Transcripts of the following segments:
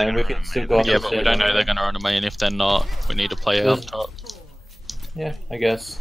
I mean, we can still go up Yeah, but we don't know they're gonna run a main. If they're not, we need to play out top. Yeah, I guess.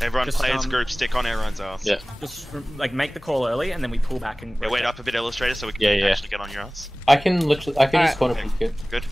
Everyone Just, play as a um, group, stick on everyone's ass. Yeah. Just like make the call early, and then we pull back and. Yeah, wait up a bit, illustrator, so we can Yeah, yeah. actually get on your ass. I can literally, I can just Alright. spawn a pumpkin. Good.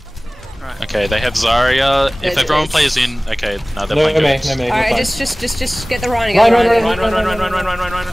Okay, they have Zarya. If It's- everyone it's- plays in, okay, no, they're No, playing no, me, good. no, me. we're Alright, just, just, just, just get the Ryan. Run, Get run, the run, Ryan. Run, run, run, run, run, run, run, run, run.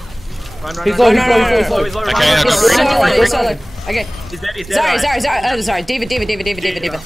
Run, run, He's run, low, run, he's low, run, he's run, low, run, he's run, Okay, run, I run, got run, green. run, Solo, run, go run, solo. run. Okay. He's dead, he's dead. Sorry, alright. sorry, sorry. Oh, sorry. David, David, David, David, David, David.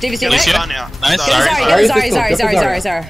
David, David. Alicia? Done now. Nice, Done. sorry. Sorry, Sorry, sorry, Cisco, sorry, sorry, sorry, sorry.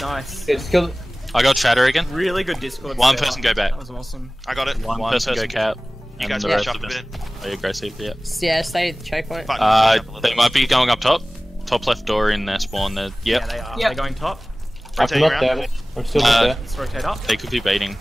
Nice. Okay, just kill. I got Shatter again. Really good Discord. One setup. person go back. That was awesome. I got it. One, One person, person. go cap. You guys the push rest up of a them bit. play aggressive. Yeah. Yeah, stay at the checkpoint. Uh, up a little they bit. might be going up top. Top left door in their spawn. They're, Yeah, yep, they are. Yep. They're going top. I'm Rotating not around. there. I'm still Uh, not there. Let's rotate up. they could be baiting.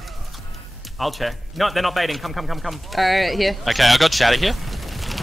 I'll check. No, they're not baiting. Come, come, come, come. Alright, here. Okay, I got Shatter here.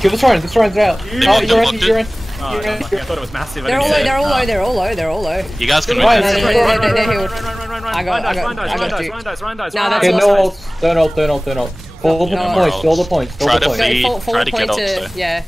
Kill this Ryan, this Ryan's out. You- Oh, you're in, you're in. Oh, You're no, in. I thought it was massive. They're all low, they're all low, they're all low, they're all low. You guys can Ryan, win. Ryan, They're- Ryan, they're- they're Run, healed. run, run, run, run, run. I got- Run I dice, got- run dice, I got run dice, Duke. run dice, run dice, No, run that's Okay, dice. no Nice. ult. Don't ult, don't ult, don't ult. Hold the No points, ults. hold the points, Try hold the to points. feed. Go full, full try to point get to, ults, though. yeah.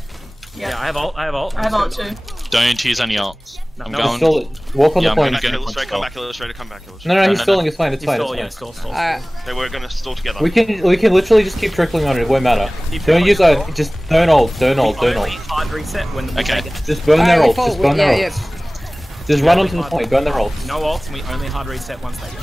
Yeah, I have ult. I have ult. I have ult too. Don't use any ults. No, I'm no, going. Still, walk on Yeah, the I'm point. Back gonna- illustrator, come back illustrator, come back illustrator. No, no, No, he's no, stalling, it's fine, it's He's fine, stall, it's yeah, fine. stall, stall. Alright. Okay, we're gonna stall together. We can we can literally just keep trickling on it, it won't matter. Keep Don't use stall. a just don't ult, don't ult, don't Only ult. hard reset when Okay. Just burn their Alright, we ults, just burn their yeah, ults. Just run onto the point, burn their ults. No ults, and we only hard reset once they get.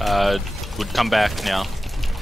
Uh, would come back now.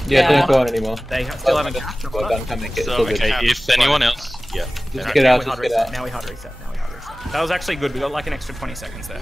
Yeah, Yeah. don't go on anymore. They ha- still haven't captured Well on done, it. come it. So, it's good. Okay, if anyone else, yeah. Just Okay, get out, just get reset. out. Now we hard reset. Now we hard reset. That was actually good. We got like an extra 20 seconds there.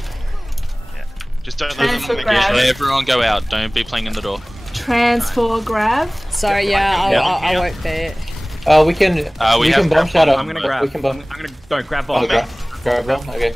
Yeah. Just don't let Transfer them grab. Yeah, everyone go out. Don't be playing in the door. Transfer grab. Sorry, yeah, I'll, Yeah. I'll, I won't be it. Uh, we can, Uh, we we can bomb grab shadow. I'm gonna grab. We can bomb. I'm, I'm gonna no grab Oh, bomb. grab, grab bomb, okay.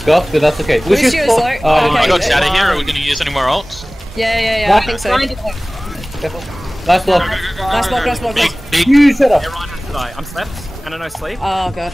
Scuff, but that's okay. Lucio's Lucio's low. full- Okay. Oh, I got Shatter here. Are we gonna use any more ults? Yeah, yeah, yeah, I What? think so. Ryan Nice did- careful. Nice block. block, nice block, Big, nice. You shut up. Everyone has to die. I'm slept. And I no sleep. Oh god.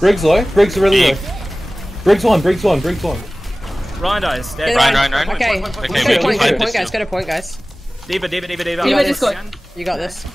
Briggs low. Briggs really low. Briggs one. Briggs one. Briggs one. Ryan dies. Dead. Yeah, Ryan, Ryan, Ryan. Okay, Okay, go we to point, go to point, guys, still. go to point, guys. Diva, Diva, Diva, Diva. Diva just dies. got- You got this.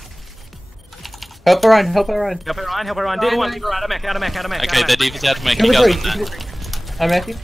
Help her Ryan. Help her Ryan. Help her Ryan, help her Ryan. Diva Ryan, one, Diva, out of mech, out of mech, out of mech. Okay, the of mech. default out to make Kill you the guys Briggs. that. I'm Matthew.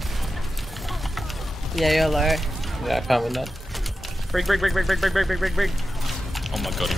Yeah, you're low. Yeah, I can't win that. Brig, brig, brig, brig, brig, brig, brig, brig, brig, brig. Oh my god.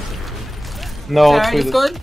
No, it's Sarah is with good.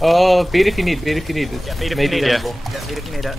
Oh, beat if you need. Beat if you need. It's Yeah, beat if you need it. doable. Yeah, beat if you need it.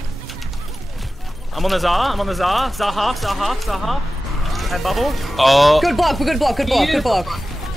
I'm on the Zar, I'm on the Zar. Zar half, Zar half, Zar half. Head bubble. Oh, Good block, good block, good block, good block.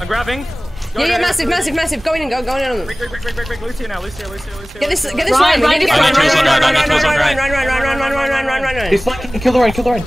I'm grabbing. Go, Yeah, yeah, go, massive, go. massive, massive. Going in, and go, going in on them. Brig, brig, brig, brig, brig, brig. Lucio now, Lucio, Lucio, Lucio. Get this, get this Ryan, run. We need to get Ryan, this Ryan, run. Ryan, Run, Ryan, run, run, Ryan, run, run, run, run, run, run, run, run, run, run. He's flanking. Kill the Ryan. Kill the Ryan.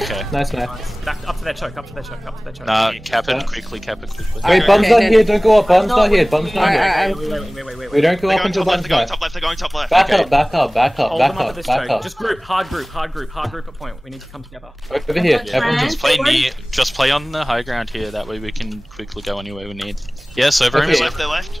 Okay. Nice man. Back up to that choke, up to that choke, up to that choke. Nah, cap it quickly, cap it quickly. Wait, Okay, Bum's not then- here. Don't go up. Bum's not here. Bum's not here. Wait, wait, wait, wait, wait, wait. We don't go They're up until top left, Bum's they're going top left, they're going top left. Back Okay. up. Back up. Back up. Back up at up. this Back up. Just group, hard group, hard group, hard group at point. We need to come together. Over here. Okay. Everyone Just just play near, just play on the high ground here. That way we can quickly go anywhere we need. Yes, over Okay. him. Left, they're left.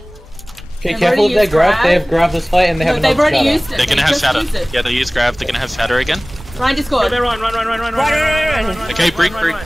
Okay, They've careful of their grab. grab. They have grabbed this fight and they have No, they've another already shadow. used it. They're gonna have shatter. Yeah, they use grab. They're gonna have shatter again. Ryan just Go scored. there, run, run, run, run, run, run, Run, run, run, run, run. Okay, run, break, break.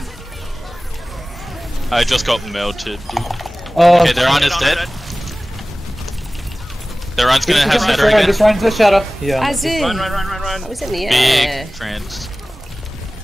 I just got melted. dude. Oh, Okay, their run is dead. Their run's gonna have this shatter Ryan, again. this Ryan's a shadow. Yeah. As in, Run, run, run, run, I was in the air. Big trans.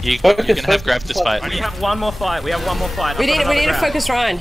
You, Focus, you can have focus, grab this fight. We have one more fight. We have one more fight. We need, we need to grab. focus Ryan.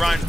Ryan,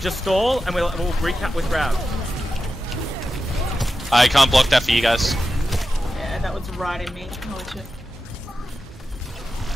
Just stall, and we'll we'll recap with grab. I can't block that for you guys. Yeah, that was right in me. Holy shit.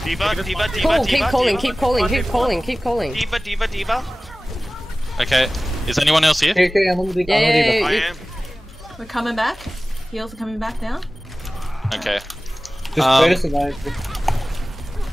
Diva, Diva, Diva, Cool, Diva, keep calling, keep calling, keep calling, keep calling. Diva, Diva, Diva. Okay. Is anyone else here? Okay, okay, I'm on the dig. Yeah, I'm on the yeah, yeah. I am. We're coming back. Heels are coming back now. Okay. Just Um, wait a second.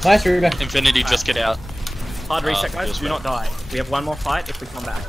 Nice, Ruben. Infinity, just get out. Hard reset, Uh, guys. Do not die. We have one more fight if we come back.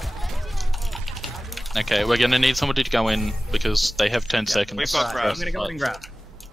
Okay, we're gonna need somebody to go in because they have 10 seconds. we've got grab. I'm gonna go and grab.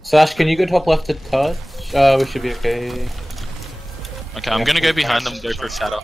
Sash, can you go top left to touch? Uh, we should be okay. Okay, I'm gonna go behind them. Go for shadow.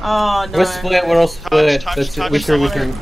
Oh no. We're split. We're all split. touch, That's touch we through. We someone. through.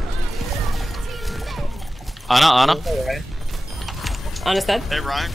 Anna, Anna. Honest dead. They Ryan.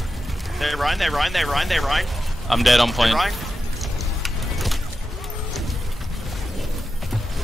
They Ryan. They Ryan. They Ryan. They Ryan. I'm dead on They point. Ryan.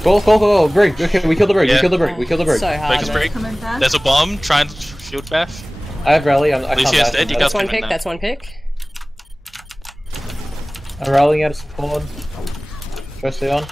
Go, go, go, go. Brig. Okay, we killed the brig. Yeah. We killed the brig. We killed the brig. So hard. Focus man. break. Coming back. There's a bomb. Try and shield bash. I have rally. I'm, I Lucius can't dead, you back. That's one pick. now. That's one pick. I'm rallying out of spawn. Try to on.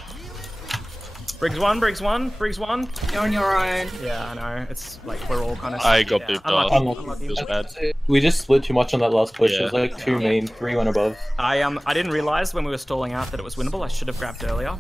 Briggs one, Briggs one, Briggs one. You're on your own. Yeah, I know. It's like we're all kind of. I got yeah, booped unlucky, off. Unlucky. unlucky. Feels bad. We just split too much on that last push. It was like two main, three went above. I um I didn't realize when we were stalling out that it was winnable. I should have grabbed earlier.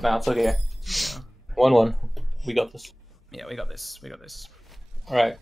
Nah, it's okay. One one. We got this. Yeah, we got this. We got this. Alright.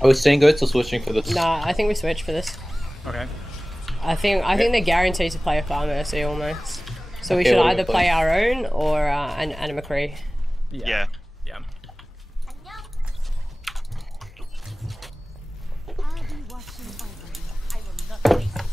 Are we staying goats or switching for this? Nah, I think we switch for this. Okay. I think I think they're guaranteed to play a Pharmercy almost. So we should what do we either play? play our own or uh, an Anna McCree. Yeah. Yeah. Yeah.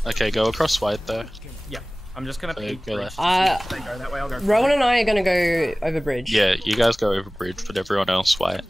Okay, go across white though. Yeah. I'm just gonna Okay, peek. go Briggs. Uh, go that way. I'll go. Rowan and I are gonna go over bridge. Yeah, you guys go over bridge, but everyone else white.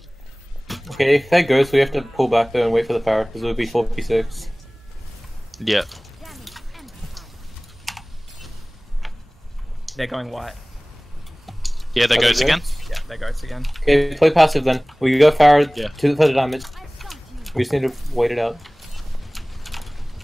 Okay, if that goes, we have to pull back though and wait for the power because it would be 4p6. Yeah. They're going white. Yeah, there Are they goes again. goats? Yeah, there goes again. Okay, play passive then. We go Pharah Yeah. to for the damage. We just need to wait it out.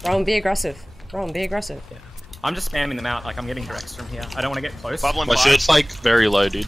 Rowan, be aggressive. Rowan, be aggressive. Yeah. I'm just spamming them out. Like I'm getting directs from here. I don't want to get close. Bubble My five. shield's like very low, dude.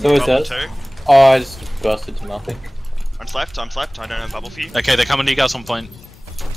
So is that. two. Oh, I just busted to nothing. I'm left. I'm left. I don't have bubble for you. Okay, they're coming to you guys on point.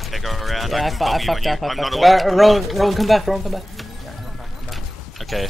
Okay, go around. Yeah, I I fu- I bubble you fucked you. up, I I'm not fucked up. Alright, Rowan, Rowan, come back, Rowan, come back. Yeah, come back, come back. Okay.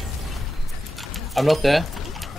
I'm not there.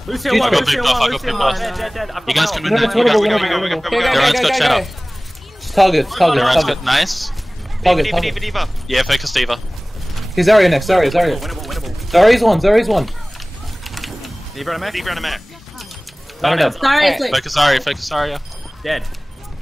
Lucio Dude, one, I got Lucio picked I one, got Lucio picked one. You guys come in there. it's You guys winnable, come in there. winnable. Go, go, Everyone's go, got shadow. go. Targets, targets, targets. nice. Target, Diva, target. diva, diva. Yeah, focus Diva. Okay, Zarya next, Zarya, Zarya. Winnable, winnable. Zarya's one, Zarya's one. Diva and a mech. Diva and a mech. Down and down. Sorry, it's late. Focus Zarya, focus Zarya. Dead.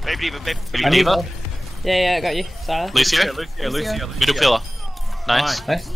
Baby diva, baby. Baby I Diva. Yeah, yeah, I got you. Sorry. Lucio. Lucio, Lucio, Lucio. Middle pillar. Nice. Nice.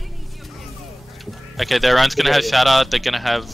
Okay, their own's gonna have shadow. They're gonna have.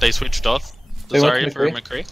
They switched off. Sorry for McCree?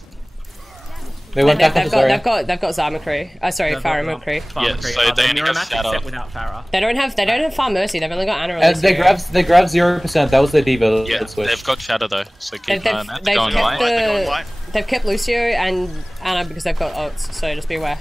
McCree. They went They've, back they've got, they've Zarya. got, they've got Zarya McCree. Uh, sorry, They've Pharah got McCree. Pharah Yeah, McCree. so Uh, they the only mirror got match Shadow. without Pharah. They don't have, they don't have Pharmercy. They've only got Anna Uh, they grabbed, they grabbed zero percent. That was their diva Yeah, that they've got shadow though, so keep They've, an eye on they've, they've Going kept light. They're going the, light. they've kept Lucio and Anna because they've got ults. So just be aware.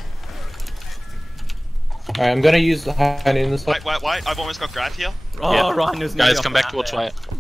Alright, I'm gonna use the high in this one. White, white, white. I've almost got Grav here. Oh, Yeah. Ryan was Guys, come off back the towards map white.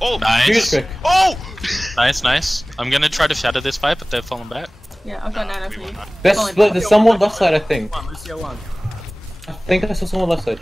Oh, Nice, oh! nice, nice. I'm gonna try to shadow this fight, but they're falling back. Yeah, I've got nano for you. Best split. There's someone left side, I think. there. One, Lucio one. I think I saw someone left side.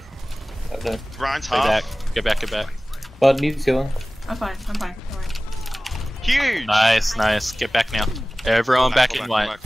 I don't know. Ryan's Go half. back, get back, get back. But needs healing. I'm fine, I'm fine. Don't worry. Huge. Nice, nice. Get back now. Everyone Pull back, in pull white.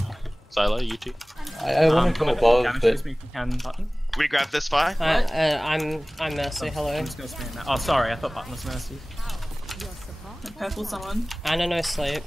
Silo, you two. I, I want to Um, go above, damage but me if you can, button. We grab this fight. Uh, uh, I'm, I'm Mercy. Hello. I'm just gonna spam that. Oh, sorry, I thought button was mercy. I'm purple someone. Anna no sleep.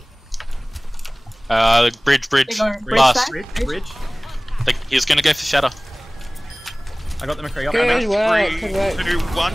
Uh, bridge, bridge. Bridge Last. Bridge, bridge. Like, he's gonna go for shadow. I got the McCree up. Good Enough. work, Three, good work. two, one.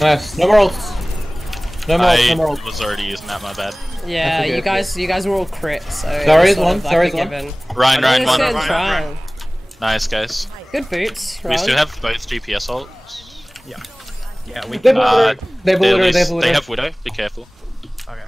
nice. No more ults. No more ults. I No more ults. was already using that, my bad. Yeah, you okay. guys, you guys were all crit. So Sorry, it's sort one, of like sorry, a one. given. Ryan, Ryan, one. Ryan, try. Ryan. Nice, guys. Good boots. We still have both GPS ults. Yeah. Yeah, we They have can. Uh, widow. They have widow. They have least- a they have Widow, be careful. Okay.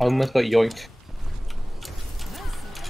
I almost got yoinked.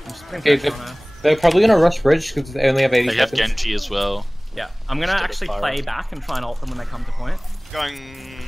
I'm just putting Okay, pressure the- on her. They're probably gonna rush bridge because they only have 80 They have. Genji as well. Yeah, I'm gonna Instead actually Pharah. play back and try and ult them when they come to point. Going.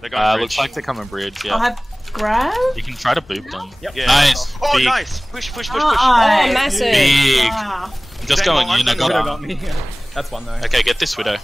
They're going. Uh, bridge. looks like they're coming bridge, yeah. I'll have grab. You can try to boop them. Yep. Yeah. Nice. Oh, Big. nice. Push, push, push, Oh, push. I- Oh, massive. Big. Wow. I'm just Dang, going well, in, I I'm got got me. That's one though. Okay, get this Widow.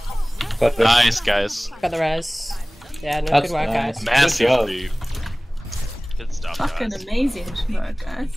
But Nice, guys. Got the res. Yeah, no, That's good work, nice. guys. Massive job. Good stuff, Fucking guys. amazing work, guys.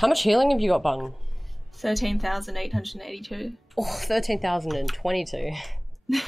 How much healing have you got, Bun? 13,882. Oh, 13,022.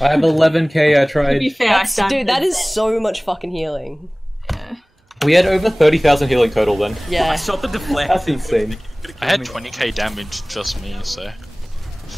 I have 11k. I To be tried. fair, I That's, started dude, that with is so much fucking healing. Yeah. We had over 30,000 healing total then. Yeah. I Yeah, shot the deflect. That's insane. I had 20k damage, just me, so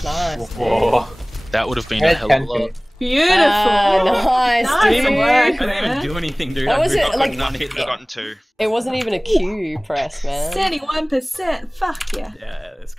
nice. Whoa. that would have been I a had hell of a lot. Beautiful. Ah, nice, Nice dude. work. I couldn't even do anything, dude. That I was moved it, like- and one hit I've that. gotten two. It wasn't even a Q press, man. Seventy-one percent. Fuck yeah. Yeah, that's